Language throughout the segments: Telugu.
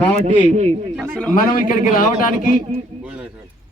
కాబట్టి మనం ఇక్కడికి రావడానికి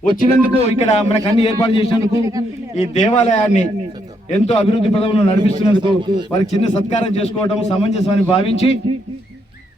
వచ్చినందుకు ఇక్కడ మనకు అన్ని ఏర్పాటు చేసినందుకు ఈ దేవాలయాన్ని ఎంతో అభివృద్ధి పదంలో నడిపిస్తున్నందుకు వారికి చిన్న సత్కారం చేసుకోవడం సమంజసమని భావించి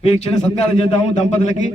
వీరికి చిన్న సత్కారం చేద్దాము దంపతులకి.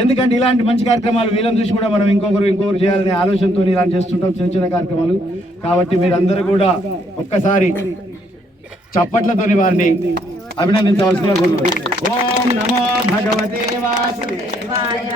ఎందుకంటే ఇలాంటి మంచి కార్యక్రమాలు వీళ్ళని చూసి కూడా మనం ఇంకొకరు ఇంకొకరు చేయాలనే ఆలోచనతో ఇలాంటి చేస్తుంటాం చిన్న చిన్న కార్యక్రమాలు. కాబట్టి మీరందరూ కూడా ఒక్కసారి చప్పట్లతోని వారిని అభినందించవలసిన ఓం నమో భగవతే వాసుదేవాయ.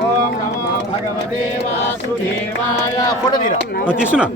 ఓం నమో భగవతే వాసుదేవాయ. ఫోటో తీరా? తీస్తున్నా.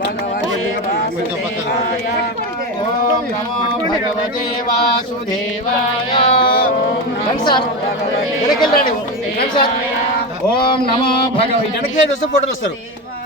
ఓం నమో భగవతే వాసుదేవాయ. రండి సార్. వెనకెళ్ళండి. రండి సార్. ఓం నమో భగవ వెనకే వస్తే ఫోటోలు వస్తారు.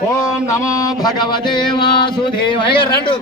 ఓం నమో భగవతే వాసుదేవాయ. గారు రండు.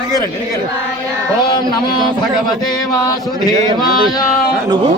రండి. రండి. ఓం నమో భగవతే వాసుదేవాయ. నువ్వు?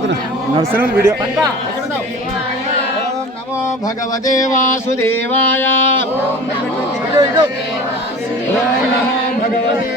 నడుస్తున్న వీడియో? ఓం నమో భగవతే వాసుదేవాయ. ఓం నమో భగవతే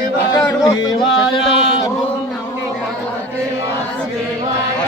వాసుదేవాయ.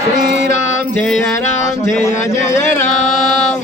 శ్రీరామ్ జయ రామ్ జయ జయ రామ్.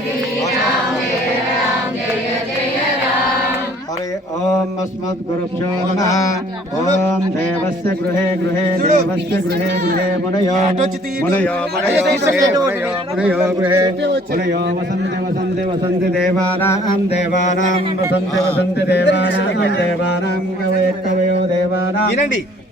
हरे ओम अस्मद्गुरुभ्यो नमः ओम देवस्य गृहे गृहे देवस्य गृहे गृहे मुनयो मुनयो मुनयो गृहे मुनयो मुनयो गृहे मुनयो वसन्ति वसन्ति वसन्ति देवानां देवानां वसन्ति वसन्ति देवानां देवानां कवये कवयो देवानां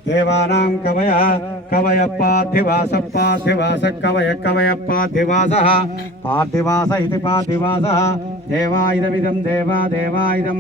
దేవానాం కవయ కవయ పార్థివాస పార్థివాస కవయ కవయ పార్థివాస పార్థివాస ఇది పార్థివాస దేవాయుధమిదం దేవా దేవాయుధం.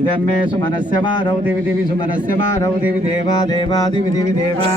ఇదం మే సుమనస్య మా రౌదివి దివి సుమనస్య మా రౌదివి దేవా దేవా దివి దివి దేవా.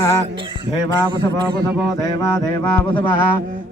దేవావసభో వసభో దేవా దేవావసభ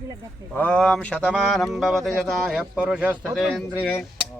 ॐ शतमानं भवति यदाय पुरुषस्ततेन्द्रिये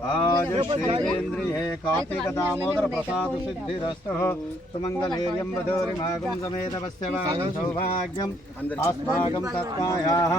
आयुष्येन्द्रिये कार्तिकदामोदरप्रसादसिद्धिरस्तुः सुमङ्गलेर्यं वधूरिमागं समेतवस्य वागं सौभाग्यम् अस्माकं तत्कायाः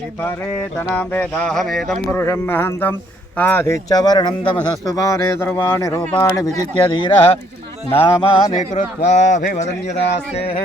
विपरेतनां वेदाहमेदं पुरुषं महन्तम् आदिच्च वर्णं तमसस्तु माने सर्वाणि रूपाणि विजित्य धीरः नामानि कृत्वाभिवदन्यदास्तेः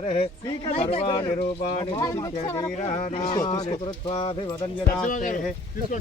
सर्वाणि रूपाणि नामानि कृत्वाभिवदन्यदास्तेः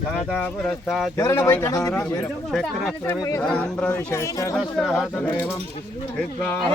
धातापुरस्ताद्यशक्रप्रविधाम्रविशेषरस्रहतमेवं विद्वाः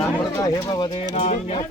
नामृत हिमवदेनान्यः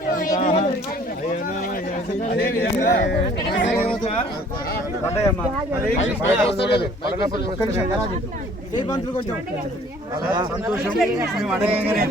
अयनाय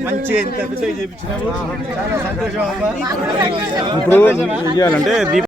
మంచి చేయించినాము చాలా సంతోషం ఇప్పుడు ఇవ్వాలంటే